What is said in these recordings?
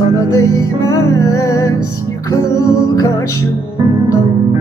Sana değmez yıkıl karşımdan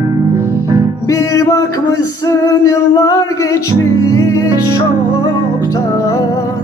bir bakmışsın yıllar geçmiş çoktan.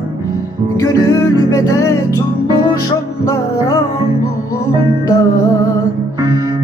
Gönlüme de tutmuş ondan bundan.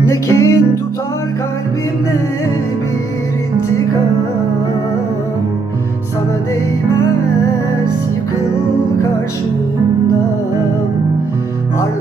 Ne kin tutar kalbimde bir intikam. Sana değmez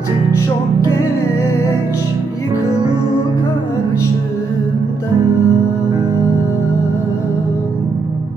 validate your game.